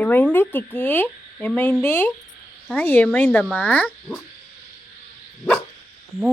ఏమైంది కిక్కి? ఏమైంది? ఏమైందమ్మా? అమ్మో.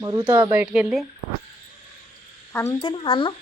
మురుగుతావా బయటికి వెళ్ళి అన్నం తిను అన్నం.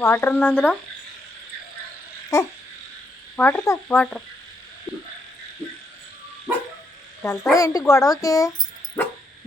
వాటర్ ఉంది అందులో? ఏ వాటర్ తా వాటర్. వెళ్తావా ఏంటి గొడవకి?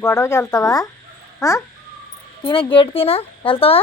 గొడవకి వెళ్తావా? తిన గేట్ తిన? వెళ్తావా?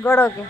గొడవకి.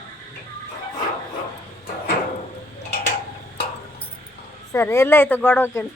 సరే వెళ్ళి అయితే గొడవకి వెళ్ళి.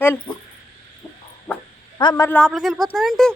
వెళ్ళి. మరి లోపలికి వెళ్ళిపోతున్నావు ఏంటి?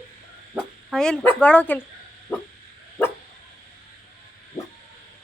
వెళ్ళి గొడవకి వెళ్ళి.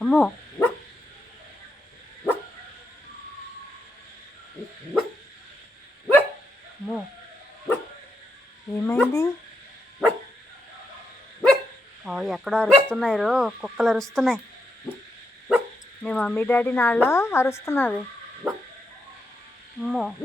అమ్మో. అమ్మో. ఏమైంది? ఓ ఎక్కడో రో కుక్కలు అరుస్తున్నాయి. మీ మమ్మీ డాడీ నాళ్ళు అరుస్తున్నారు. అమ్మో.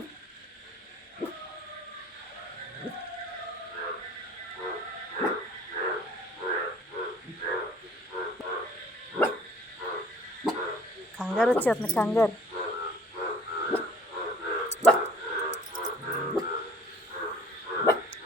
కంగారు వచ్చేస్తుంది కంగారు.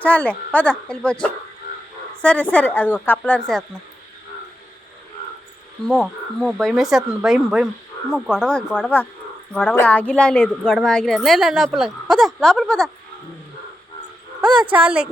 చాలే పద వెళ్ళిపోవచ్చు. సరే సరే. అదిగో కప్పలారి చేస్తున్నాయి మో మో భయం వేసేస్తుంది. భయం భయం. మో గొడవ గొడవ. గొడవ ఆగిలా లేదు. గొడవ ఆగిలేదు లేదు. లే, లోపల. పద లోపల పద. పద చాలు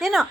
తిను.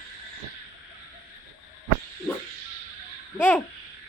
ఏ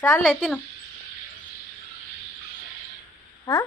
చాలే తిను ఆ?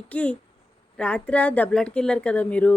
కిక్కి రాత్రి దెబ్బలాటకెళ్ళారు కదా మీరు.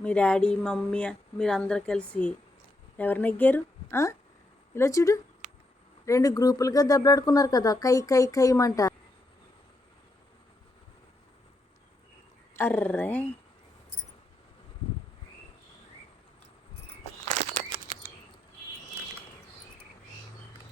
మీ డాడీ మమ్మీ మీరు అందరు కలిసి. ఎవరు నెగ్గారు? ఇలా చూడు. రెండు గ్రూపులుగా దెబ్బలాడుకున్నారు కదా. కై కై కైమంట అర్రే.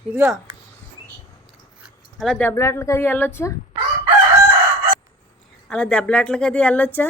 ఇదిగో. అలా దెబ్బలాటలు కదా వెళ్ళొచ్చా? అలా దెబ్బలాట్లకి అది వెళ్ళొచ్చా?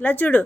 ఇలా చూడు.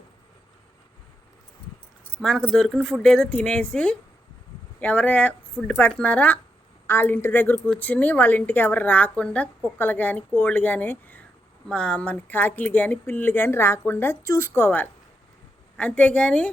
మనకు దొరికిన ఫుడ్ ఏదో తినేసి ఎవరు ఫుడ్ పెడుతున్నారో? వాళ్ళ ఇంటి దగ్గర కూర్చుని వాళ్ళ ఇంటికి ఎవరు రాకుండా కుక్కలు కానీ కోళ్ళు కానీ మా మన కాకిలు కానీ పిల్లులు కానీ రాకుండా చూసుకోవాలి. అంతేగాని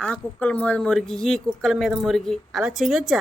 ఆ కుక్కల మీద మురిగి ఈ కుక్కల మీద మురిగి అలా చేయొచ్చా?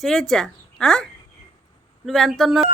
చేయొచ్చా? నువ్వెంత ఉన్నావు?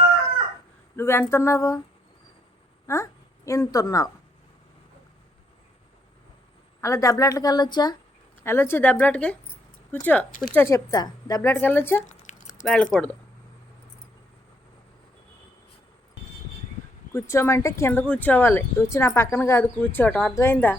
నువ్వెంత ఉన్నావు ఇంత ఉన్నావు అలా దెబ్బలాటకి వెళ్ళొచ్చా వెళ్ళొచ్చా దెబ్బలాటకి. కూర్చో కూర్చో చెప్తా. దెబ్బలాటకి వెళ్ళొచ్చా వెళ్ళకూడదు. కూర్చోమంటే కింద కూర్చోవాలి. వచ్చి నా పక్కన కాదు కూర్చోవటం. అర్థమైందా?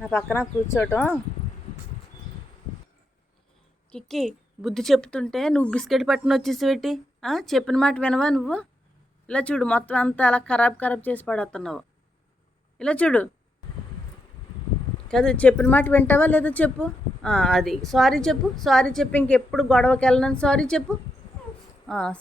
నా పక్కన కూర్చోవటం. కిక్కి బుద్ధి చెప్తుంటే నువ్వు బిస్కెట్ పట్టుని వచ్చేసి పెట్టి చెప్పిన మాట వినవా నువ్వు? ఇలా చూడు మొత్తం అంతా అలా ఖరాబ్ ఖరాబ్ చేసి పడేస్తున్నావు ఇలా చూడు. కాదు చెప్పిన మాట వింటావా లేదా చెప్పు? అది. సారీ చెప్పు. సారీ చెప్పి ఇంకెప్పుడు గొడవకి వెళ్ళనని సారీ చెప్పు.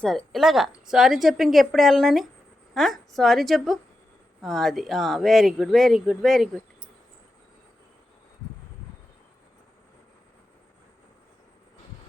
సరే. ఇలాగా. సారీ చెప్పి ఇంకెప్పుడు వెళ్ళనని? సారీ చెప్పు. అది. Very good very good very good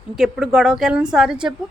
ఇంకెప్పుడు గొడవకి వెళ్ళను సారీ చెప్పు.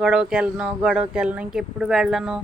గొడవకి వెళ్ళను గొడవకి వెళ్ళను? ఇంకెప్పుడు వెళ్ళను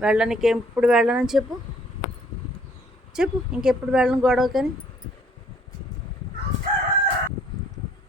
వెళ్ళను ఇంకెప్పుడు వెళ్ళనని చెప్పు. చెప్పు ఇంకెప్పుడు వెళ్ళను గొడవకని?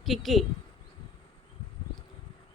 కిక్కి.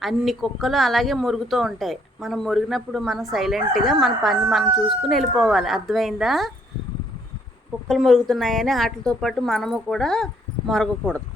అన్ని కుక్కలు అలాగే మురుగుతూ ఉంటాయి. మనం మురిగినప్పుడు మనం సైలెంట్గా మన పని మనం చూసుకుని వెళ్ళిపోవాలి. అర్థమైందా? కుక్కలు మురుగుతున్నాయని వాటితో పాటు మనము కూడా మొరగకూడదు.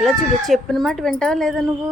ఇలా చూడు చెప్పిన మాట వింటావా లేదా నువ్వు?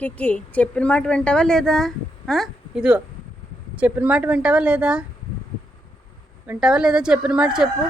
కిక్కి చెప్పిన మాట వింటావా లేదా? ఆ? ఇదిగో చెప్పిన మాట వింటావా లేదా? వింటావా లేదా? చెప్పిన మాట చెప్పు.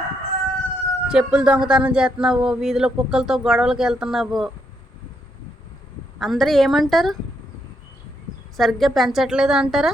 చెప్పులు దొంగతనం చేస్తున్నావు వీధిలో కుక్కలతో గొడవలకు వెళ్తున్నావు. అందరూ ఏమంటారు? సరిగ్గా పెంచట్లేదు అంటారా?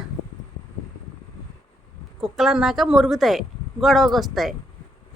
కుక్కలు అన్నాక మురుగుతాయి గొడవకు వస్తాయి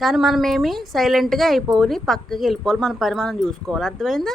కానీ మనమేమి సైలెంట్గా అయిపోని పక్కకి వెళ్ళిపోవాలి. మన పని మనం చూసుకోవాలి. అర్థమైందా?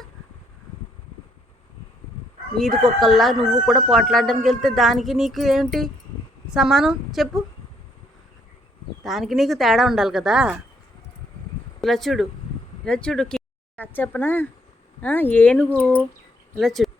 వీధి కుక్కల్లా నువ్వు కూడా పోట్లాడడానికి వెళ్తే దానికి నీకు ఏంటి సమానం? చెప్పు. దానికి నీకు తేడా ఉండాలి కదా? ఇలా చూడు. ఇలా చూడు. చెప్పనా? ఏనుగు. ఇలా చూడు.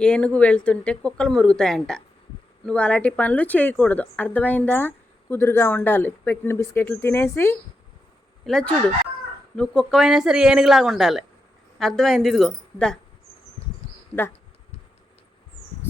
ఏనుగు వెళ్తుంటే కుక్కలు మురుగుతాయంట. నువ్వు అలాంటి పనులు చేయకూడదు. అర్థమైందా? కుదురుగా ఉండాలి. పెట్టిన బిస్కెట్లు తినేసి ఇలా చూడు. నువ్వు కుక్కవైనా సరే ఏనుగులాగా ఉండాలి. అర్థమైంది? ఇదిగో. దా. దా.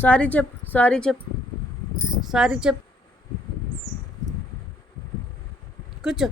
సారీ చెప్పు. సారీ చెప్పు. సారీ చెప్పు. కూర్చో.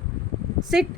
సిట్.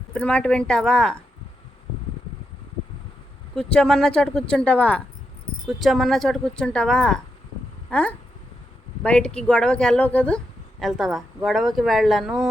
చెప్పిన మాట వింటావా? కూర్చోమన్న చోట కూర్చుంటావా? కూర్చోమన్న చోట కూర్చుంటావా? బయటికి గొడవకి వెళ్ళవు కదా? వెళ్తావా? గొడవకి వెళ్ళను.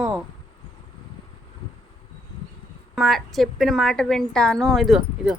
మా చెప్పిన మాట వింటాను. ఇదో ఇదో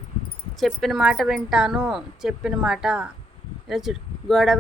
చెప్పిన మాట వింటాను. చెప్పిన మాట. ఇలా చూడు. గొడవ